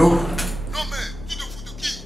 Non mais, tu te fous de qui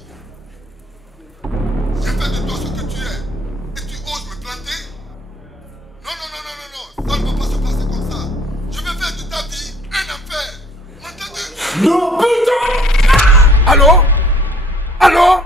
Je fais de toi ce que tu es. Et tu oses me planter Non, non, non, non, non, non. Ça ne va pas se passer comme ça. Je vais faire de ta vie un enfer. M'entends-tu Non, putain ah! Allô Allô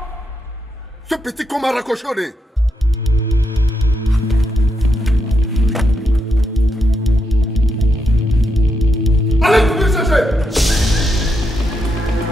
Ce petit con m'a Allez, vous me chercher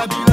I be